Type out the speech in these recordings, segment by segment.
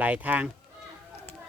หลายทาง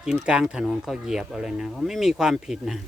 กินกลางถนนเขาเหยียบเอาเลยนะเขาไม่มีความผิดนะ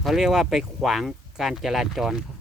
เขาเรียกว่าไปขวางการจราจรเขา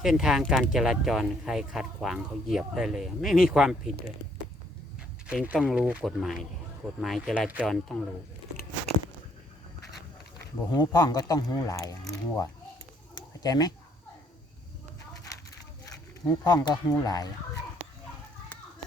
เส้นทางการจราจรใครขัดขวางเขาเหยียบได้เลย ไม่มีความผิดเลยเองต้องรู้กฎหมายกฎหมายจราจรต้องรู้บ่หูพ่องก็ต้องหูหลายหูหัวเข้าใจไหมหูพ่องก็หูหลาย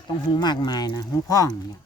ต้องหูมากมายนะหูพ่องเนี่ย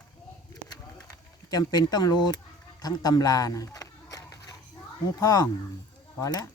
จำเป็นต้องรู้ทั้งตำรานะหูพ่อง พอแล้ว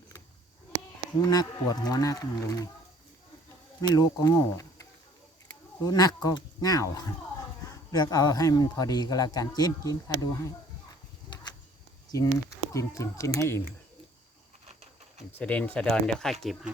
หูนักปวดหัวนักไม่รู้ไงไม่รู้ก็โง่ รู้นักก็เง่าเลือกเอาให้มันพอดีก็แล้วกันกินกินข้าดูให้ กินกินกินกินให้อิ่มเสด็นสะดอนเดี๋ยวข้าเก็บให้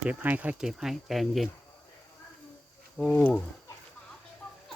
เก็บให้ข้าเก็บให้ใจเย็น โอ้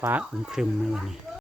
ฟ้าอึมครึมเลยวันนี้